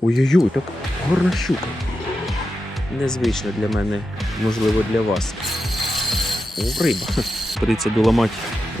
Ой-ой-ой, так гарна щука. Незвично для мене, можливо, для вас. О, риба. Прийдеться доламати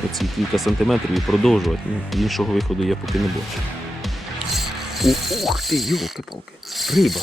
оці кілька сантиметрів і продовжувати. Іншого виходу я поки не бачу. О, ух ти, йолки-палки. Риба.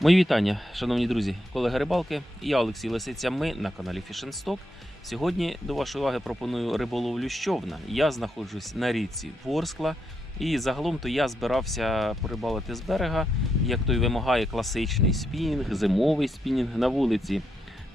Мої вітання, шановні друзі, колеги рибалки. Я Олексій Лисиця. Ми на каналі Stock. Сьогодні до вашої уваги пропоную риболовлю з човна. Я знаходжусь на річці Ворскла. І загалом то я збирався порибалити з берега, як той вимагає класичний спінінг, зимовий спінінг на вулиці.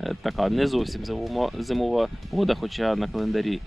Е, Така не зовсім зимова, погода, хоча на календарі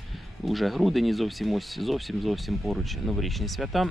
вже грудень і зовсім ось зовсім зовсім поруч новорічні свята.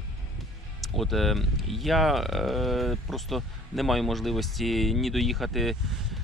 От е, я е, просто не маю можливості ні доїхати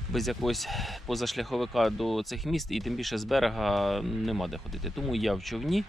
без якогось позашляховика до цих міст, і тим більше з берега нема де ходити. Тому я в човні.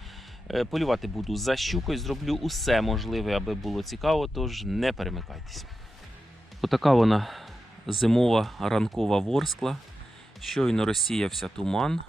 Е, Полювати буду за щукою, зроблю усе можливе, аби було цікаво, тож не перемикайтесь. Отака вона зимова ранкова ворскла. Щойно розсіявся туман.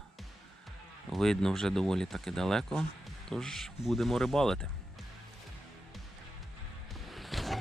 Видно вже доволі таки далеко. Тож будемо рибалити.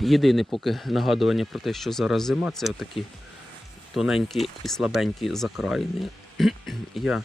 Єдине поки нагадування про те, що зараз зима, це такі тоненькі і слабенькі закраїни. Я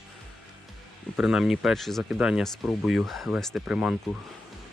принаймні перші закидання спробую вести приманку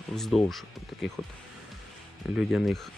вздовж таких от людяних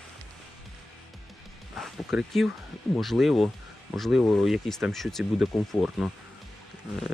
покриттів. Можливо, можливо, якійсь там щуці буде комфортно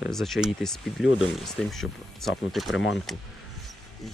е, зачаїтись під льодом з тим, щоб цапнути приманку,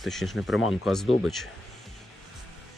точніше не приманку, а здобич,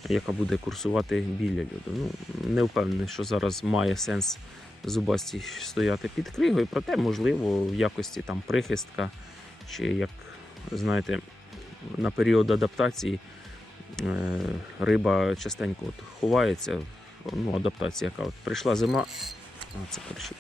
яка буде курсувати біля льоду. Ну, не впевнений, що зараз має сенс зубасті стояти під кригою, проте, можливо, в якості там прихистка, чи як знаєте, на період адаптації е, риба частенько от ховається. Ну, адаптація яка от прийшла зима. А, це перший.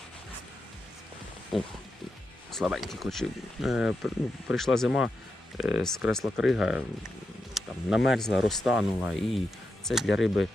О, слабенький клочив. Е, ну, прийшла зима, е, скресла крига, там, намерзла, розтанула, і це для риби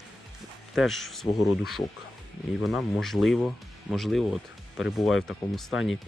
теж свого роду шок. І вона можливо, можливо, от перебуває в такому стані,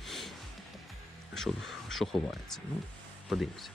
що, що ховається. Ну, подивимося.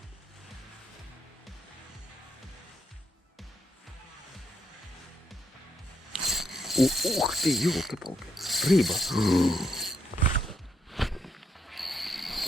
Ух ти, йолки-палки, риба.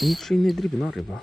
Нічий не дрібна риба.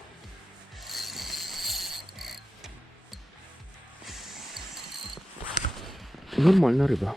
Нормальна риба.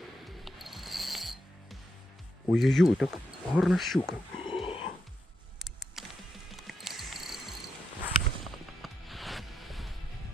Ой-ой-ой, так гарна щука.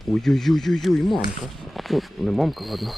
Ой-ой-ой-ой-ой, мамка. Ну, не мамка, ладно.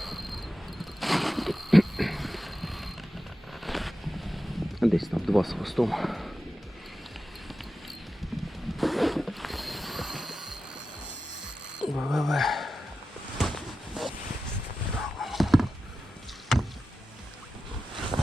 Десь там два з хвостом.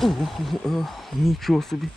Ого, е, нічого собі.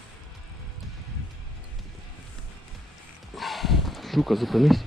Щука, зупинись.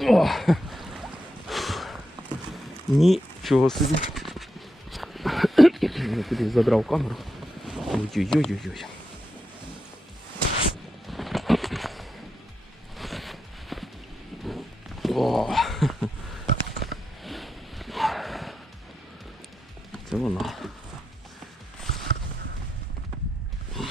О! Нічого собі. Я кудись задрав камеру. Ой-ой-ой-ой-ой.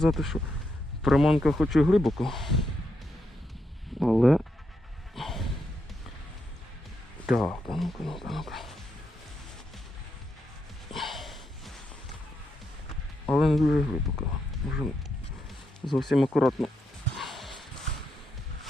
Сказати, що приманка хоч і глибоко. Але. Так, а ну-ка, ну-ка, ну-ка. Але не дуже глибоко. Можемо зовсім акуратно.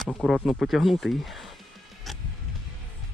Акуратно потягнути і,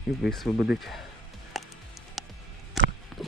і висвободити.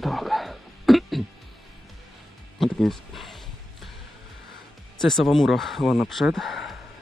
Так. Отакий ось. Це Савамура Ванна Пшет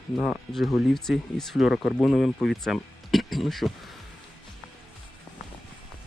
на Джигулівці із флюорокарбоновим повіцем. ну що,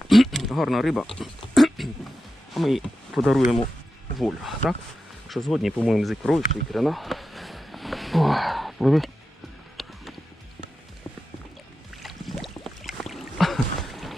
гарна риба. Ми їй подаруємо волю. так? Якщо згодні, по-моєму, з ікрою, що ікрина. О, пливи.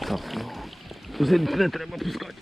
Так, ну. не треба пускати.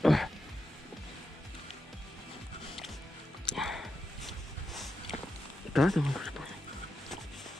Так, давай,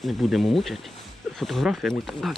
не будемо мучити фотографіями і.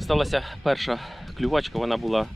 Сталася перша клювачка, вона була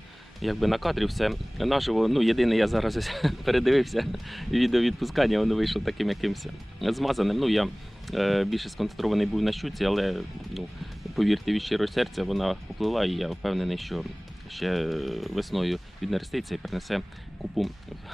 якби на кадрі, все наживо. Ну, єдине, я зараз передивився відео відпускання, воно вийшло таким якимось змазаним. Ну, я е, більше сконцентрований був на щуці, але ну, повірте, від щирого серця вона поплила, і я впевнений, що ще весною віднереститься і принесе купу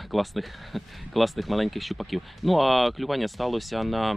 класних, класних маленьких щупаків. Ну а клювання сталося на.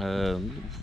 е,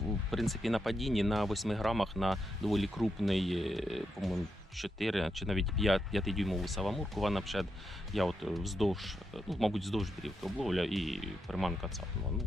В принципі, на падінні на 8 грамах на доволі крупний, е, по-моєму, 4 чи навіть 5, 5-дюймову савамурку ванапшед. Я от вздовж, ну, мабуть, вздовж брівки обловля і приманка цапнула. Ну,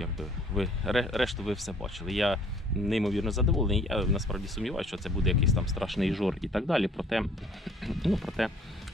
якби ви решту ви все бачили. Я неймовірно задоволений. Я насправді сумніваюся, що це буде якийсь там страшний жор і так далі. Проте, ну, проте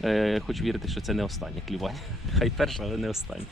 е, хочу вірити, що це не останнє клювання. Хай перше, але не останнє.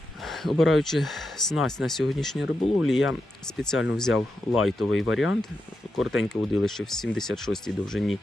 Обираючи снасть на сьогоднішній риболовлі, я спеціально взяв лайтовий варіант. Коротеньке удилище в 76-й довжині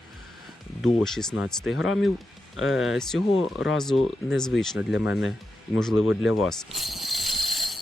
до 16 грамів. Е, цього разу незвична для мене і, можливо, для вас.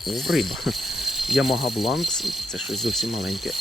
О, риба. Yamaha Blanks, це щось зовсім маленьке.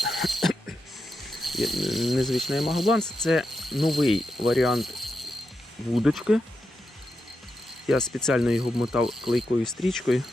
Незвична Yamaha Blanks це новий варіант вудочки. Я спеціально його обмотав клейкою стрічкою,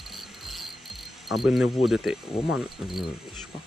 аби не вводити в оман. Ну, шпак.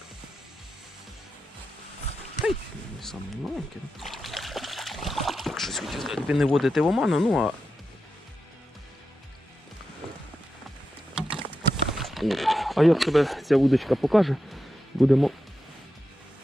Та й не саме маленький. Так щось хотів сказати, аби не вводити в оману, ну а. А як себе ця вудочка покаже, будемо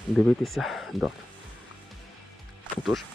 дивитися далі. Отож.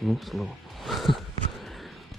Ну, слава.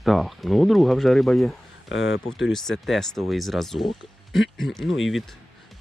Так, ну друга вже риба є. Е, повторюсь, це тестовий зразок. ну і від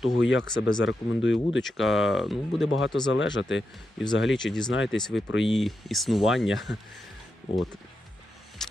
того, як себе зарекомендує вудочка, ну, буде багато залежати. І взагалі, чи дізнаєтесь ви про її існування. От.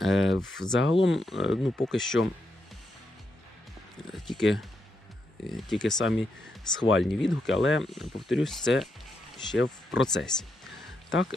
Е, загалом, е, ну, поки що тільки, е, тільки самі схвальні відгуки, але повторюсь, це ще в процесі. Так,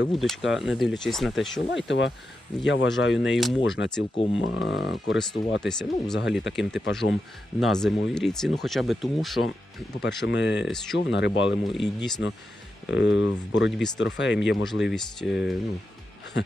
вудочка, не дивлячись на те, що лайтова, я вважаю, нею можна цілком користуватися. Ну, взагалі таким типажом на зимовій річці. Ну, хоча б тому, що, по-перше, ми з човна рибалимо, і дійсно в боротьбі з трофеєм є можливість ну,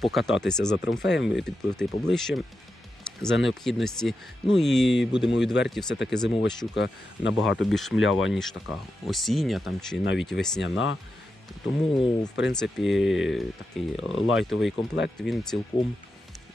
покататися за трофеєм, підпливти поближче. За необхідності. Ну і будемо відверті, все-таки зимова щука набагато більш млява, ніж така осіння там, чи навіть весняна. Тому, в принципі, такий лайтовий комплект він цілком,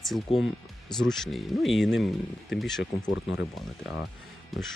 цілком зручний. Ну і ним тим більше комфортно рибалити. А ми ж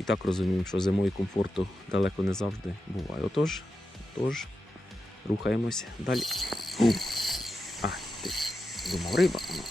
і так розуміємо, що зимою комфорту далеко не завжди буває. Отож, отож рухаємось далі. А, ти думав риба? Ну,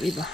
риба.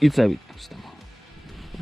І це відпустимо.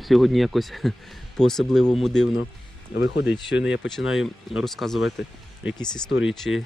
Сьогодні якось по-особливому дивно виходить, що я починаю розказувати якісь історії чи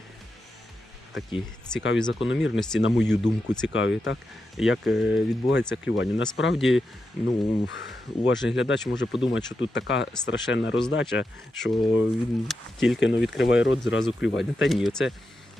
такі цікаві закономірності, на мою думку, цікаві, так? як е, відбувається клювання. Насправді, ну, уважний глядач може подумати, що тут така страшенна роздача, що він тільки ну, відкриває рот, зразу клювання. Та ні, це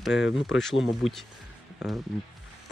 е, ну, пройшло, мабуть. е,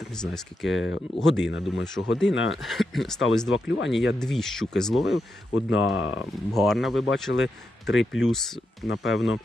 не знаю скільки година. Думаю, що година сталося два клювання. Я дві щуки зловив. Одна гарна, ви бачили, три плюс, напевно.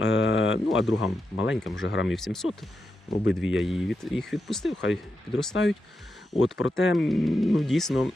Е, ну, а друга маленька, вже грамів 700. Обидві я її від, їх відпустив, хай підростають. От, проте, ну, дійсно,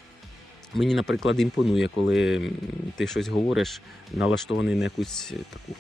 мені, наприклад, імпонує, коли ти щось говориш, налаштований на якусь таку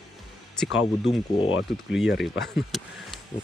цікаву думку, а тут клює риба. От.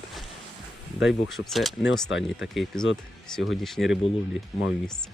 Дай Бог, щоб це не останній такий епізод сьогоднішньої риболовлі мав місце.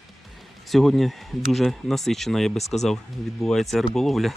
Сьогодні дуже насичена, я би сказав, відбувається риболовля.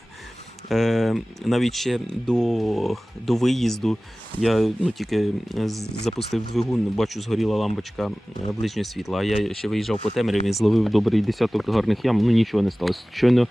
Е, навіть ще до, до виїзду я ну, тільки запустив двигун, бачу, згоріла лампочка е, ближнього світла. А я ще виїжджав по темряві, зловив добрий десяток гарних ям, ну нічого не сталося. Щойно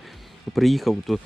приїхав, то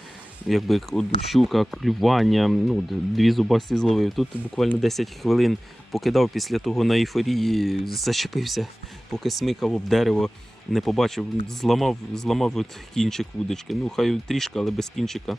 якби щука, клювання, ну, дві зубасті зловив. Тут буквально 10 хвилин покидав після того на ейфорії, зачепився, поки смикав об дерево. не побачив, зламав, зламав от кінчик вудочки. Ну, хай трішки, але без кінчика,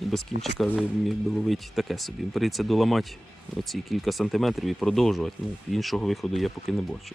без кінчика міг би ловити таке собі. Прийдеться доламати оці кілька сантиметрів і продовжувати. Ну, іншого виходу я поки не бачу.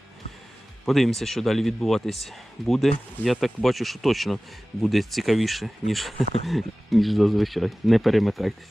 Подивимося, що далі відбуватись буде. Я так бачу, що точно буде цікавіше, ніж, ніж зазвичай. Не перемикайтесь.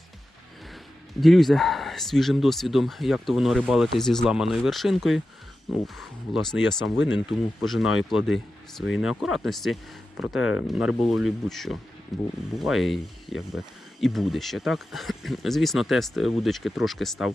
Ділюся свіжим досвідом, як то воно рибалити зі зламаною вершинкою. Ну, власне, я сам винен, тому пожинаю плоди своєї неакуратності. Проте на риболовлі будь-що буває якби, і буде ще. Так? Звісно, тест вудочки трошки став,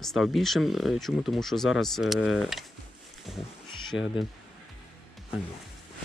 став більшим. Е, Чому? Тому що зараз е, ого, ще один. А, ні.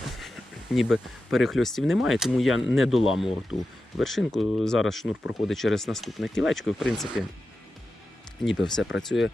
Ніби перехльостів немає, тому я не доламував ту вершинку. Зараз шнур проходить через наступне кілечко. В принципі, ніби все працює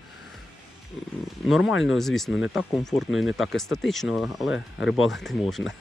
нормально, звісно, не так комфортно і не так естетично, але рибалити можна.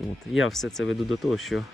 От. Я все це веду до того, що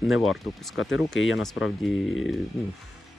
не варто пускати руки. І я насправді ну,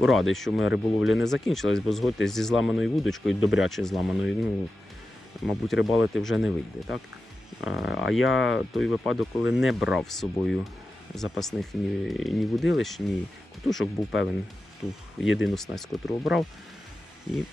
радий, що моя риболовля не закінчилась, бо згодьтесь зі зламаною вудочкою, добряче зламаною, ну, мабуть, рибалити вже не вийде. Так? А- я той випадок, коли не брав з собою запасних ні, ні вудилищ, ні кутушок, був певен ту єдину снасть, яку брав. І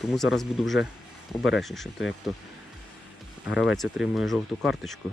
тому зараз буду вже обережнішим, то як то гравець отримує жовту карточку,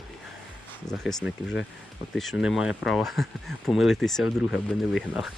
захисник вже фактично не має права помилитися вдруге, аби не вигнав.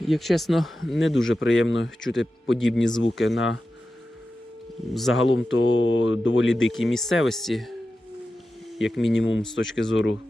Як чесно, не дуже приємно чути подібні звуки на загалом то доволі дикій місцевості, як мінімум з точки зору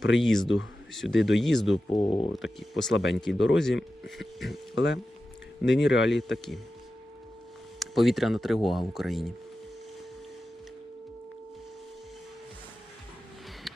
приїзду сюди доїзду по такій по слабенькій дорозі. Але нині реалії такі. Повітряна тривога в Україні.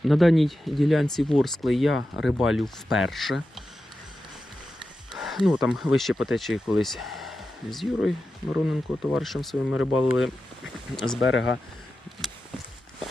На даній ділянці Ворскли я рибалю вперше. Ну, там вище по течії колись з Юрою Мироненко, товаришем своїм рибалили з берега.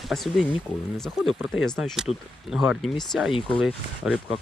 А сюди ніколи не заходив, проте я знаю, що тут гарні місця, і коли рибка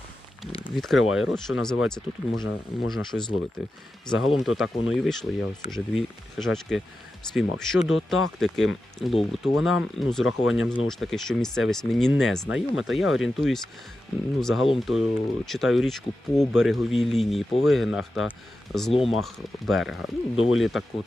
відкриває рот, що називається, тут можна, можна щось зловити. Загалом то так воно і вийшло. Я ось вже дві хижачки спіймав. Щодо тактики лову, то вона, ну, з урахуванням знову ж таки, що місцевість мені не знайома, то я орієнтуюсь, ну, загалом то читаю річку по береговій лінії, по вигинах та зломах берега. Ну, доволі так от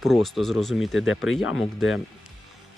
просто зрозуміти, де приямок, де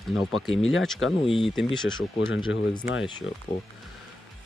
навпаки мілячка. Ну і тим більше, що кожен джиговик знає, що по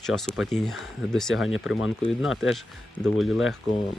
часу падіння досягання приманкою дна теж доволі легко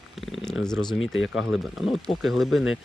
зрозуміти, яка глибина. Ну, от поки глибини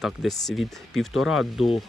так десь від півтора до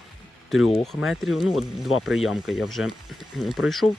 трьох метрів. Ну, от два приямки я вже пройшов.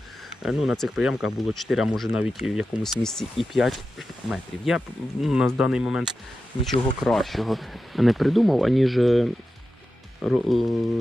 Ну, на цих приямках було 4, а може навіть в якомусь місці і 5 метрів. Я ну, на даний момент нічого кращого не придумав, аніж е, е,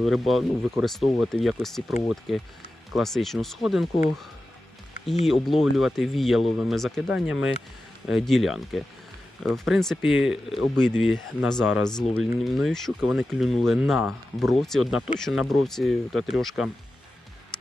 риба, ну, використовувати в якості проводки класичну сходинку і обловлювати віяловими закиданнями е, ділянки. Е, В принципі, обидві на зараз зловлені мною щуки вони клюнули на бровці. Одна точно на бровці та трьошка.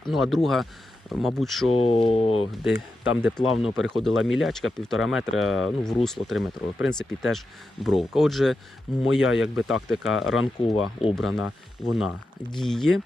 Ну а друга, мабуть, що де, там, де плавно переходила мілячка, півтора метра, ну, в русло 3 метрове. В принципі, теж бровка. Отже, моя якби, тактика ранкова обрана, вона діє.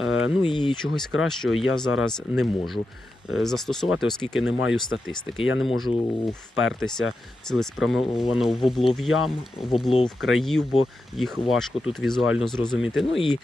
Е, Ну і чогось кращого я зараз не можу застосувати, оскільки не маю статистики. Я не можу впертися цілеспрямовано в облов ям, в облов країв, бо їх важко тут візуально зрозуміти. Ну і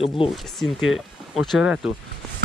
облов стінки очерету.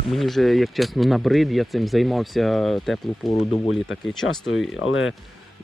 Мені вже, як чесно, набрид. Я цим займався теплу пору доволі таки часто, але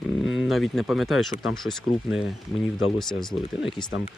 навіть не пам'ятаю, щоб там щось крупне мені вдалося зловити. Ну, якийсь там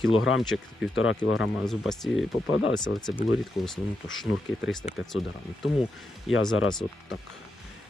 кілограмчик, півтора кілограма зубасті попадалися, але це було рідко, в основному то шнурки 300-500 грамів. Тому я зараз от так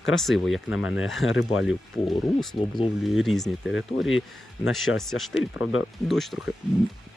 красиво, як на мене, рибалів по руслу, обловлюю різні території. На щастя, штиль, правда, дощ трохи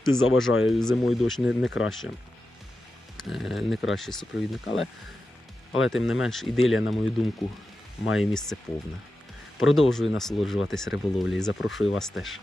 заважає, зимою дощ не, не краще. е, Не кращий супровідник, але, але тим не менш ідилія, на мою думку, має місце повне. Продовжую насолоджуватись риболовлею і запрошую вас теж.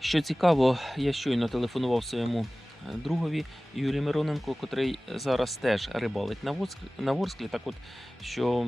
Що цікаво, я щойно телефонував своєму другові Юрію Мироненко, котрий зараз теж рибалить на Ворсклі. На Ворсклі. Так от, що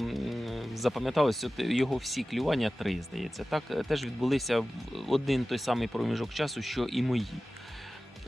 запам'яталось, його всі клювання, три, здається, так, е, теж відбулися в один той самий проміжок часу, що і мої.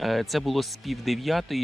Е, Це було з пів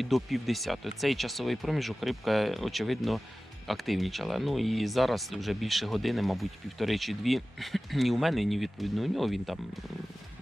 до пів десятої. Цей часовий проміжок рибка, очевидно, активнічала. Ну і зараз вже більше години, мабуть, півтори чи дві. Ні у мене, ні відповідно у нього. Він там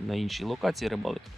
на іншій локації рибалити.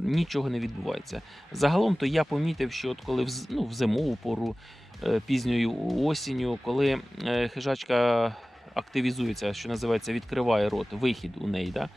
Нічого не відбувається. Загалом то я помітив, що от коли в, ну, в зимову пору, е, пізньою осінню, коли е, хижачка активізується, що називається, відкриває рот, вихід у неї, да?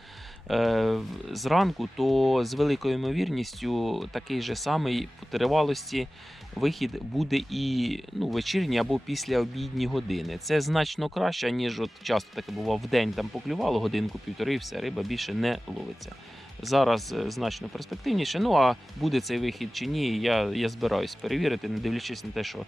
Е, зранку, то з великою ймовірністю такий же самий по тривалості вихід буде і ну, вечірні або після обідні години. Це значно краще, ніж от часто таке бувало в день там поклювало годинку-півтори, все, риба більше не ловиться. Зараз е, значно перспективніше. Ну а буде цей вихід чи ні, я, я збираюсь перевірити, не дивлячись на те, що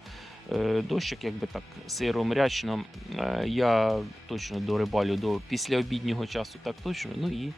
е, дощик, якби так сиро мрячно. Е, я точно дорибалю до післяобіднього часу, так точно. Ну і,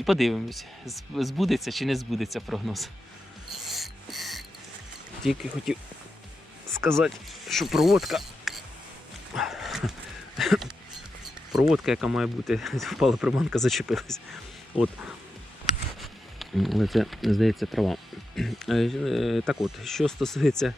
і подивимось, збудеться чи не збудеться прогноз. Тільки хотів сказати, що проводка. Проводка, яка має бути, впала приманка, зачепилась. От. Це, здається, трава. Е, е, Так от, що стосується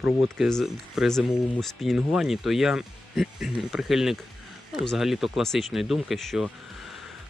проводки при зимовому спінінгуванні, то я прихильник ну, взагалі-то класичної думки, що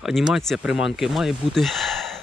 анімація приманки має бути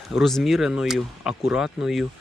розміреною, акуратною,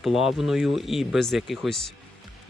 плавною і без якихось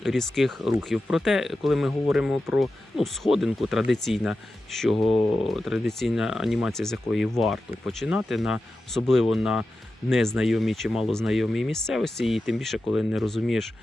різких рухів. Проте, коли ми говоримо про ну, сходинку традиційна, що традиційна анімація, з якої варто починати, на, особливо на незнайомій чи малознайомій місцевості, і тим більше, коли не розумієш,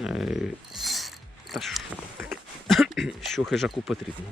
е, та що таке, що хижаку потрібно.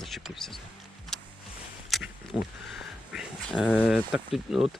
Зачепився знову. Е, так тут от.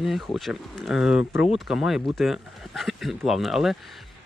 Не хоче. Е, проводка має бути плавною. Але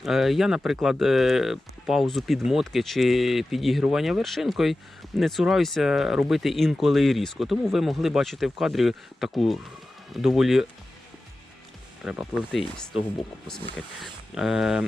е, я, наприклад, паузу підмотки чи підігрування вершинкою не цураюся робити інколи різко. Тому ви могли бачити в кадрі таку доволі. Треба пливти і з того боку посмикати. Е,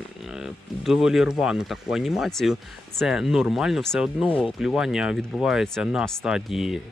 доволі рвану таку анімацію. Це нормально, все одно клювання відбувається на стадії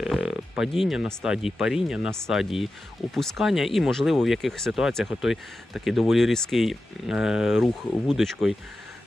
е, падіння, на стадії паріння, на стадії опускання, і, можливо, в якихось ситуаціях отой такий доволі різкий е, рух вудочкою,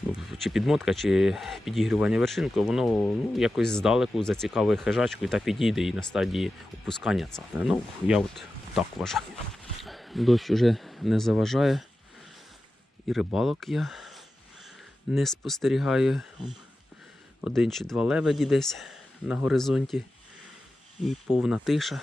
ну, чи підмотка, чи підігрівання вершинкою, воно ну, якось здалеку зацікавить хижачку та підійде і на стадії опускання цапне. Ну, я от так вважаю. Дощ уже не заважає. І рибалок я не спостерігаю. Один чи два лебеді десь на горизонті. І повна тиша.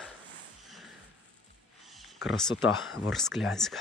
Красота ворсклянська.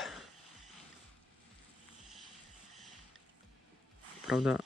Правда,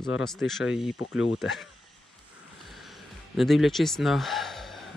зараз тиша і покльову теж. Не дивлячись на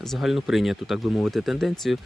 загальноприйняту, так би мовити, тенденцію,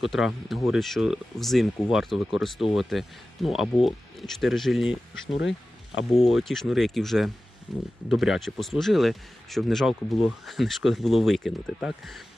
котра говорить, що взимку варто використовувати ну, або чотирижильні шнури, або ті шнури, які вже ну, добряче послужили, щоб не жалко було, не шкода було викинути. Так?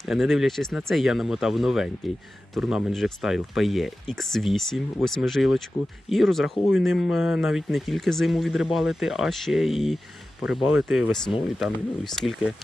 Е, Не дивлячись на це, я намотав новенький турнамент Jack Style PE X8 восьмижилочку і розраховую ним е, навіть не тільки зиму відрибалити, а ще і порибалити весною, там, ну, і скільки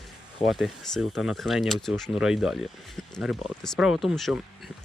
хватить сил та натхнення у цього шнура і далі рибалити. Справа в тому, що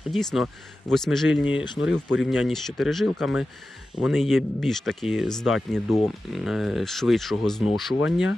дійсно восьмижильні шнури в порівнянні з чотирижилками вони є більш такі здатні до е, швидшого зношування.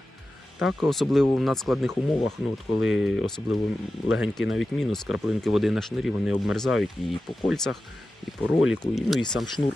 Так, особливо в надскладних умовах, ну от коли особливо легенький навіть мінус, краплинки води на шнурі, вони обмерзають і по кольцах, і по роліку, і, ну і сам шнур.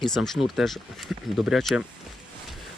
І сам шнур теж добряче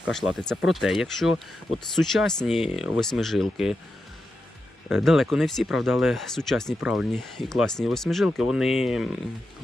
кашлатиться. Проте, якщо от сучасні восьмижилки, е, далеко не всі, правда, але сучасні правильні і класні восьмижилки, вони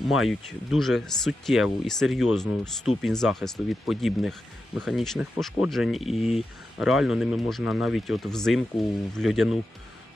мають дуже суттєву і серйозну ступінь захисту від подібних механічних пошкоджень, і реально ними можна навіть от взимку, в льодяну,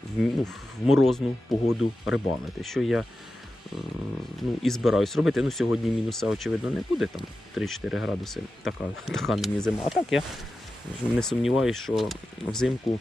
в, ну, в морозну погоду рибалити. Що я ну, і збираюсь робити. Ну, сьогодні мінуса, очевидно, не буде, там 3-4 градуси, така, така нині зима. А так я не сумніваюся, що взимку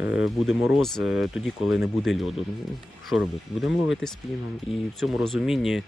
е, буде мороз, е, тоді, коли не буде льоду. Ну, що робити? Будемо ловити спіном. І в цьому розумінні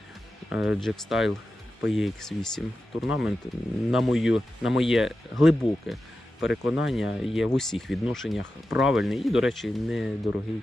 е, Jack Style PX8 турнамент, на, мою, на моє глибоке переконання, є в усіх відношеннях правильний і, до речі, недорогий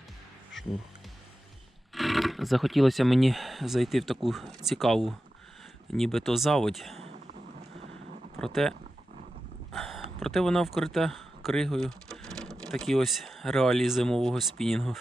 шнур. Захотілося мені зайти в таку цікаву нібито заводь. Проте, проте вона вкрита кригою. Такі ось реалії зимового спінінгу.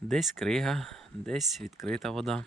Десь крига, десь відкрита вода.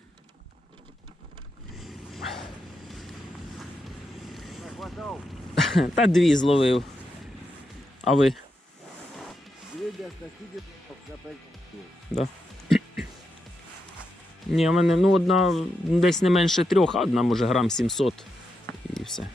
Та дві зловив. А ви? дві Ні, у мене ну, одна десь не менше трьох, а одна може грам 700 і все.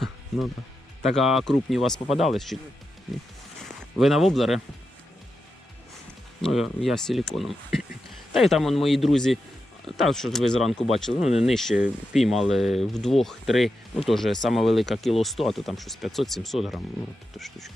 Ну так. Так, а крупні у вас попадались чи? Ні? Ви на воблери? Ну, я, я з силіконом. Та й там он, мої друзі, та що ви зранку бачили, ну, вони нижче піймали вдвох, три. Ну, теж сама велика кіло 100, а то там щось 500-700 грам, ну, три штучки.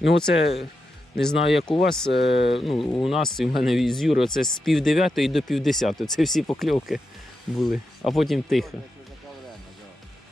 Ну, оце не знаю, як у вас. е, Ну, у нас і в мене з Юри це з пів дев'ятої до пів десятої. Це всі покльовки були, а потім тихо.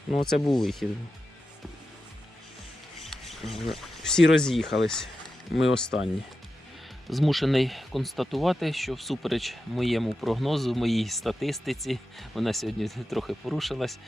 Ну, це був вихід. Всі роз'їхались. Ми останні. Змушений констатувати, що всупереч моєму прогнозу, моїй статистиці, вона сьогодні трохи порушилась.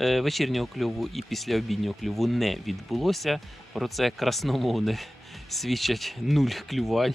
е, Вечірнього кльову і післяобіднього кльову не відбулося. Про це красномовне свідчать нуль клювань.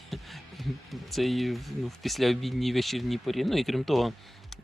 Це і ну, в післяобідній вечірній порі. Ну і крім того,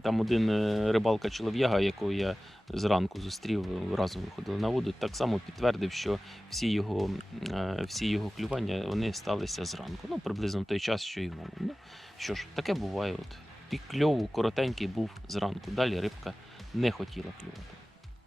там один е, рибалка чолов'яга, якого я зранку зустрів, разом виходили на воду, так само підтвердив, що всі його, е, всі його клювання вони сталися зранку. Ну, приблизно в той час, що і мене. Ну, що ж, таке буває. От. Пік кльову коротенький був зранку. Далі рибка не хотіла клювати.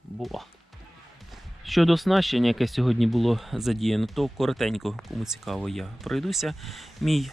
Була. Щодо оснащення, яке сьогодні було задіяно, то коротенько, кому цікаво, я пройдуся. Мій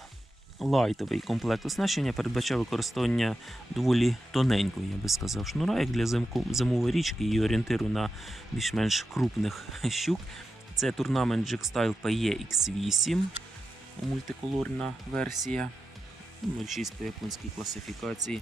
лайтовий комплект оснащення передбачає використання доволі тоненької, я би сказав, шнура, як для зимової річки і орієнтиру на більш-менш крупних щук. Це турнамент Jackstyle PE X8, мультиколорна версія. 06 по японській класифікації.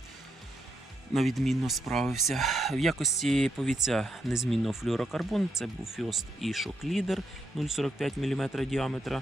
На відмінно справився. В якості повіця незмінно флюорокарбон. Це був Fiost і Leader 0,45 мм діаметра.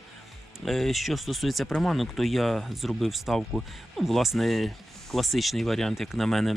Е, Що стосується приманок, то я зробив ставку. Ну, власне, класичний варіант, як на мене,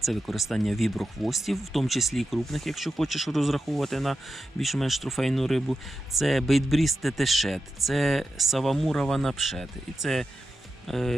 це використання віброхвостів, в тому числі і крупних, якщо хочеш розраховувати на більш-менш трофейну рибу. Це бейтбріз ТТ-шет, це Савамурова напшет. І це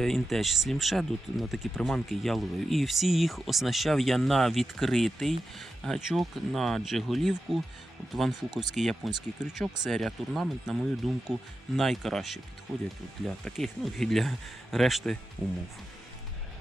Інтеч Slim От на такі приманки я ловив. І всі їх оснащав я на відкритий гачок, на джиголівку. От ванфуковський японський крючок, серія турнамент, на мою думку, найкраще підходять для таких, ну і для решти умов.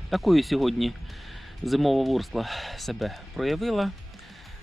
Такою сьогодні зимова ворскла себе проявила.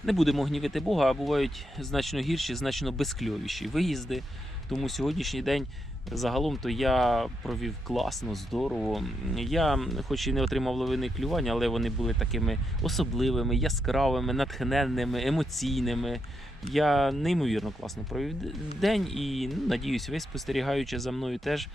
Не будемо гнівити Бога, а бувають значно гірші, значно безкльовіші виїзди. Тому сьогоднішній день загалом то я провів класно, здорово. Я, хоч і не отримав ловини клювання, але вони були такими особливими, яскравими, натхненними, емоційними. Я неймовірно класно провів день і ну, надіюсь, ви спостерігаючи за мною теж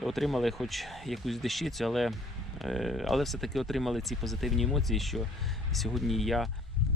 отримали хоч якусь дещицю, але, е, але все-таки отримали ці позитивні емоції, що сьогодні я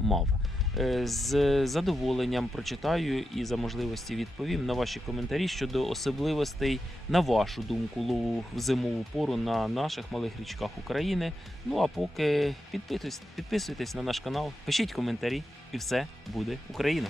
мав. Е, З задоволенням прочитаю і за можливості відповім на ваші коментарі щодо особливостей, на вашу думку, лову в зимову пору на наших малих річках України. Ну а поки підписуйтесь, підписуйтесь на наш канал, пишіть коментарі, і все буде Україна!